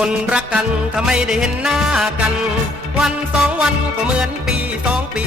คนรักกันถ้าไม่ได้เห็นหน้ากัน วันสองวันก็เหมือนปีสองปี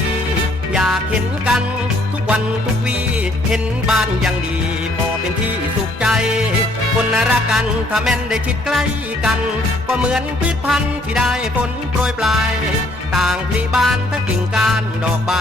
อยากเห็นกันทุกวันทุกวีเห็นบ้านย่างดี พอเป็นที่สุขใจ คนรักกันถ้าแม่นได้ชิดใกล้กัน ก็เหมือนพืชพันธุ์ที่ได้ฝนโปรยปลาย ต่างพลีบ้านทั้งกิ่งก้านดอกใบ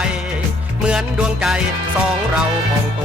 เหมือนดวงใจสองเราของโต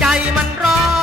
ใจมันร้อน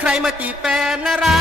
ใครมาจีบแฟนนะเรา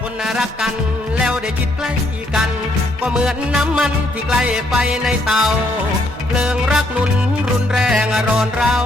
คนน่ารักกันแล้วได้จิตใกล้กัน ก็เหมือนน้ำมันที่ใกล้ไฟในเตาเพลิงรักนุนรุนแรงร้อนเรา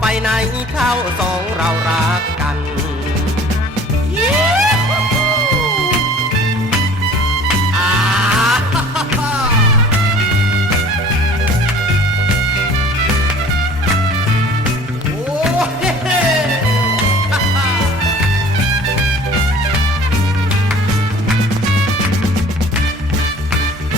ไปไหนเข้าสองเรารัก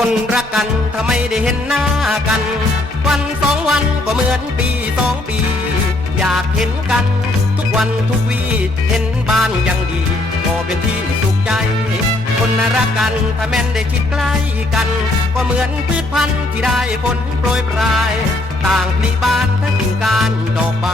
คนรักกันถ้าไม่ได้เห็นหน้ากัน วันสองวันก็เหมือนปีสองปี อยากเห็นกัน ทุกวันทุกวีเห็นบ้านย่างดีก็เป็นที่สุขใจ คนรักกันถ้าแม่นได้คิดใกล้กัน ก็เหมือนพืชพันธุ์ที่ได้ฝนโปรยปลาย ต่างพลีบานทั้งกิ่งก้านดอกใบ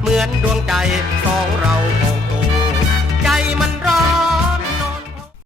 เหมือนดวงใจ